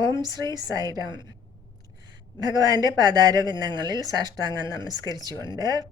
ഓം ശ്രീ സൈറാം ഭഗവാന്റെ പാതാരവിന്ദങ്ങളിൽ സാഷ്ടാംഗം നമസ്കരിച്ചുകൊണ്ട്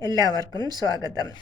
എല്ലാവർക്കും സ്വാഗതം.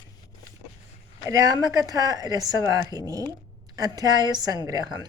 രാമകഥ രസവാഹിനി അധ്യായ സംഗ്രഹം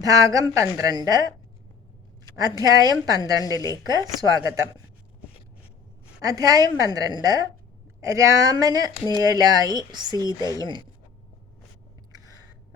ഭാഗം പന്ത്രണ്ട് അധ്യായം പന്ത്രണ്ടിലേക്ക് സ്വാഗതം. അധ്യായം പന്ത്രണ്ട് രാമന് നിഴലായി സീതയും.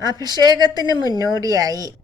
അഭിഷേകത്തിന് മുന്നോടിയായി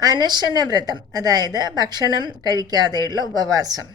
അനശനവ്രതം അതായത് ഭക്ഷണം കഴിക്കാതെയുള്ള ഉപവാസം.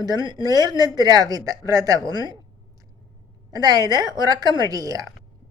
ഇതും നീർനിദ്രാവിത വ്രതവും അതായത് ഉറക്കം ഉറക്കമൊഴിയുക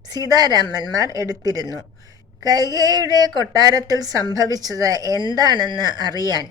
സീതാരാമന്മാർ എടുത്തിരുന്നു. കൈകയുടെ കൊട്ടാരത്തിൽ സംഭവിച്ചത് എന്താണെന്ന് അറിയാൻ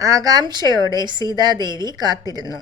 ആകാംക്ഷയോടെ സീതാദേവി കാത്തിരുന്നു.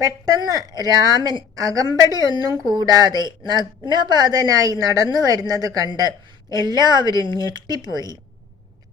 പെട്ടെന്ന് രാമൻ അകമ്പടിയൊന്നും കൂടാതെ നഗ്നപാതനായി നടന്നു വരുന്നത് കണ്ട് എല്ലാവരും ഞെട്ടിപ്പോയി.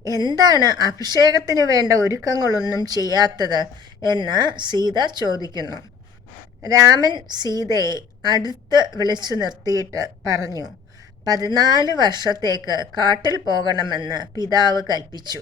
എന്താണ് അഭിഷേകത്തിന് വേണ്ട ഒരുക്കങ്ങളൊന്നും ചെയ്യാത്തത് എന്ന് സീത ചോദിക്കുന്നു. രാമൻ സീതയെ അടുത്ത് വിളിച്ചു നിർത്തിയിട്ട് പറഞ്ഞു പതിനാല് വർഷത്തേക്ക് കാട്ടിൽ പോകണമെന്ന് പിതാവ് കൽപ്പിച്ചു.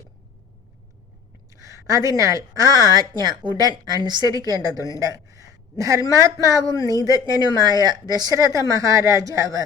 അതിനാൽ ആ ആജ്ഞ ഉടൻ അനുസരിക്കേണ്ടതുണ്ട്. ധർമാത്മാവും നീതജ്ഞനുമായ ദശരഥ മഹാരാജാവ്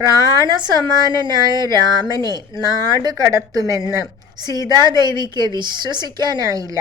പ്രാണസമാനനായ രാമനെ നാട് കടത്തുമെന്ന് സീതാദേവിക്ക് വിശ്വസിക്കാനായില്ല.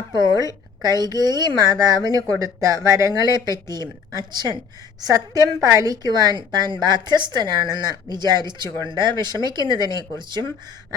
അപ്പോൾ കൈകേയി മാതാവിന് കൊടുത്ത വരങ്ങളെപ്പറ്റിയും അച്ഛൻ സത്യം പാലിക്കുവാൻ താൻ ബാധ്യസ്ഥനാണെന്ന് വിചാരിച്ചുകൊണ്ട് വിഷമിക്കുന്നതിനെക്കുറിച്ചും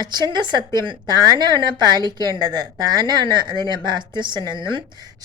അച്ഛന്റെ സത്യം താനാണ് പാലിക്കേണ്ടത് താനാണ് അതിന് ബാധ്യസ്ഥനെന്നും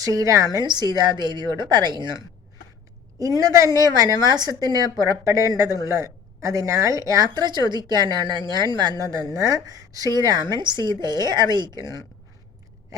ശ്രീരാമൻ സീതാദേവിയോട് പറയുന്നു. ഇന്ന് തന്നെ വനവാസത്തിന് പുറപ്പെടേണ്ടതുള്ള അതിനാൽ യാത്ര ചോദിക്കാനാണ് ഞാൻ വന്നതെന്ന് ശ്രീരാമൻ സീതയെ അറിയിക്കുന്നു.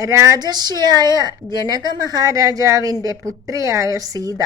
രാജർഷിയായ ജനക മഹാരാജാവിന്റെ പുത്രിയായ സീത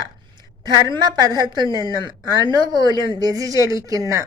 ധർമ്മപഥത്തിൽ നിന്നും അണുപോലും വ്യതിചലിക്കുന്ന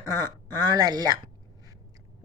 ആളല്ല.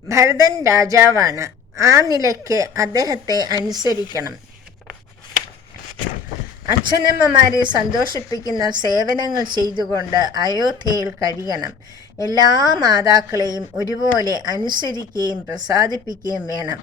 ഭരതൻ രാജാവാണ്. ആ നിലയ്ക്ക് അദ്ദേഹത്തെ അനുസരിക്കണം. അച്ഛനമ്മമാരെ സന്തോഷിപ്പിക്കുന്ന സേവനങ്ങൾ ചെയ്തുകൊണ്ട് അയോധ്യയിൽ കഴിയണം. എല്ലാ മാതാക്കളെയും ഒരുപോലെ അനുസരിക്കുകയും പ്രസാദിപ്പിക്കുകയും വേണം.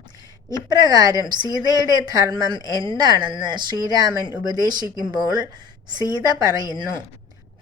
ഇപ്രകാരം സീതയുടെ ധർമ്മം എന്താണെന്ന് ശ്രീരാമൻ ഉപദേശിക്കുമ്പോൾ സീത പറയുന്നു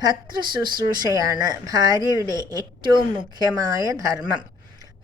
ഭർത്തൃശുശ്രൂഷയാണ് ഭാര്യയുടെ ഏറ്റവും മുഖ്യമായ ധർമ്മം.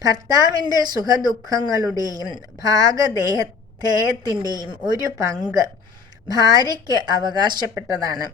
ഭർത്താവിന്റെ സുഖദുഃഖങ്ങളുടെയും ഭാഗദേഹ ധേയത്തിന്റെയും ഒരു പങ്ക് ഭാര്യയ്ക്ക് അവകാശപ്പെട്ടതാണ്.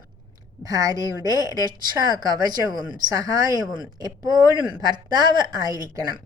ഭാര്യയുടെ രക്ഷാകവചവും സഹായവും എപ്പോഴും ഭർത്താവ് ആയിരിക്കണം.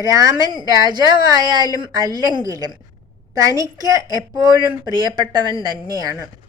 രാമൻ രാജാവായാലും അല്ലെങ്കിലും തനിക്ക് എപ്പോഴും പ്രിയപ്പെട്ടവൻ തന്നെയാണ്.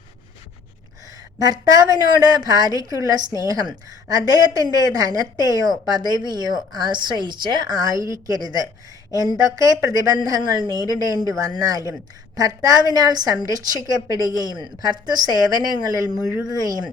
ഭർത്താവിനോട് ഭാര്യയ്ക്കുള്ള സ്നേഹം അദ്ദേഹത്തിന്റെ ധനത്തെയോ പദവിയോ ആശ്രയിച്ച് ആയിരിക്കരുത്. എന്തൊക്കെ പ്രതിബന്ധങ്ങൾ നേരിടേണ്ടി വന്നാലും ഭർത്താവിനാൽ സംരക്ഷിക്കപ്പെടുകയും ഭർത്തൃസേവനങ്ങളിൽ മുഴുകുകയും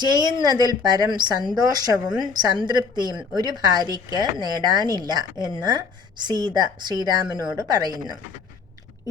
ചെയ്യുന്നതിൽ പരം സന്തോഷവും സംതൃപ്തിയും ഒരു ഭാര്യയ്ക്ക് നേടാനില്ല എന്ന് സീത ശ്രീരാമനോട് പറയുന്നു.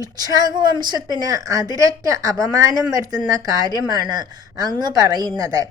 ഇക്ഷാകു വംശത്തിന് അതിരറ്റ അപമാനം വരുത്തുന്ന കാര്യമാണ് അങ്ങ് പറയുന്നത്.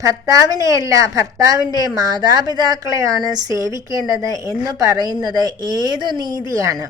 ഭർത്താവിനെയല്ല ഭർത്താവിന്റെ മാതാപിതാക്കളെയാണ് സേവിക്കേണ്ടത് എന്ന് പറയുന്നത് ഏതു നീതിയാണ്?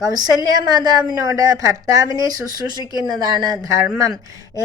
കൗസല്യ മാതാവിനോട് ഭർത്താവിനെ ശുശ്രൂഷിക്കുന്നതാണ് ധർമ്മം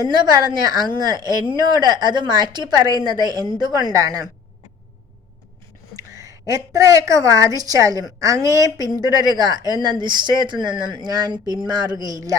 എന്ന് പറഞ്ഞ് അങ്ങ് എന്നോട് അത് മാറ്റി പറയുന്നത് എന്തുകൊണ്ടാണ്? എത്രയൊക്കെ വാദിച്ചാലും അങ്ങയെ പിന്തുടരുക എന്ന നിശ്ചയത്തിൽ നിന്നും ഞാൻ പിന്മാറുകയില്ല.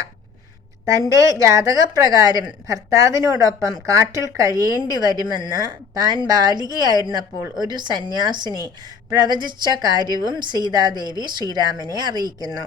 തന്റെ ജാതകപ്രകാരം ഭർത്താവിനോടൊപ്പം കാട്ടിൽ കഴിയേണ്ടി വരുമെന്ന് താൻ ബാലികയായിരുന്നപ്പോൾ ഒരു സന്യാസിനെ പ്രവചിച്ച കാര്യവും സീതാദേവി ശ്രീരാമനെ അറിയിക്കുന്നു.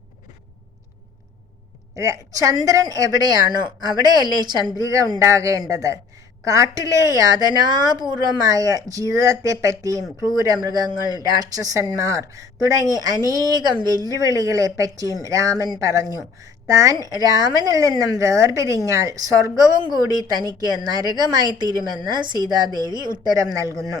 ചന്ദ്രൻ എവിടെയാണോ അവിടെയല്ലേ ചന്ദ്രിക ഉണ്ടാകേണ്ടത്. കാട്ടിലെ യാതനാപൂർവമായ ജീവിതത്തെപ്പറ്റിയും ക്രൂരമൃഗങ്ങൾ രാക്ഷസന്മാർ തുടങ്ങി അനേകം വെല്ലുവിളികളെപ്പറ്റിയും രാമൻ പറഞ്ഞു. താൻ രാമനിൽ നിന്നും വേർപിരിഞ്ഞാൽ സ്വർഗവും കൂടി തനിക്ക് നരകമായി തീരുമെന്ന് സീതാദേവി ഉത്തരം നൽകുന്നു.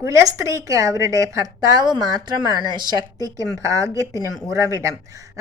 കുലസ്ത്രീക്ക് അവരുടെ ഭർത്താവ് മാത്രമാണ് ശക്തിക്കും ഭാഗ്യത്തിനും ഉറവിടം.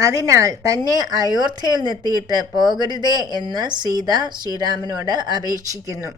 അതിനാൽ തന്നെ അയോധ്യയിൽ നിർത്തിയിട്ട് പോകരുതേ എന്ന് സീത ശ്രീരാമനോട് അപേക്ഷിക്കുന്നു.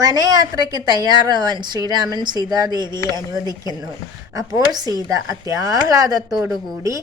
വനയാത്രയ്ക്ക് തയ്യാറാവാൻ ശ്രീരാമൻ സീതാദേവിയെ അനുവദിക്കുന്നു. അപ്പോൾ സീത അത്യാഹ്ലാദത്തോടുകൂടി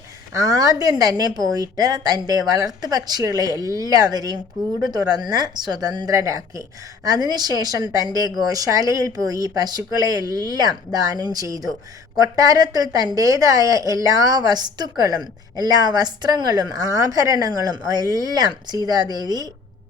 ആദ്യം തന്നെ പോയിട്ട് തന്റെ വളർത്തു പക്ഷികളെ എല്ലാവരെയും കൂട് തുറന്ന് സ്വതന്ത്രരാക്കി അതിനുശേഷം തന്റെ ഗോശാലയിൽ പോയി പശുക്കളെ എല്ലാം ദാനം ചെയ്തു. കൊട്ടാരത്തിൽ തന്റേതായ എല്ലാ വസ്തുക്കളും എല്ലാ വസ്ത്രങ്ങളും ആഭരണങ്ങളും എല്ലാം സീതാദേവി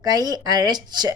കൈ അഴച്ച്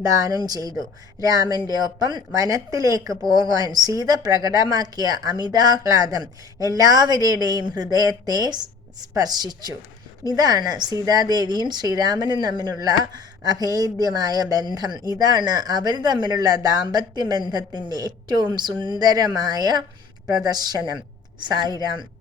ദാനം ചെയ്തു. രാമന്റെ ഒപ്പം വനത്തിലേക്ക് പോകാൻ സീത പ്രകടമാക്കിയ അമിതാഹ്ലാദം എല്ലാവരുടെയും ഹൃദയത്തെ സ്പർശിച്ചു. ഇതാണ് സീതാദേവിയും ശ്രീരാമനും തമ്മിലുള്ള അഭേദ്യമായ ബന്ധം. ഇതാണ് അവർ തമ്മിലുള്ള ദാമ്പത്യ ബന്ധത്തിന്റെ ഏറ്റവും സുന്ദരമായ പ്രദർശനം. സായിരാം.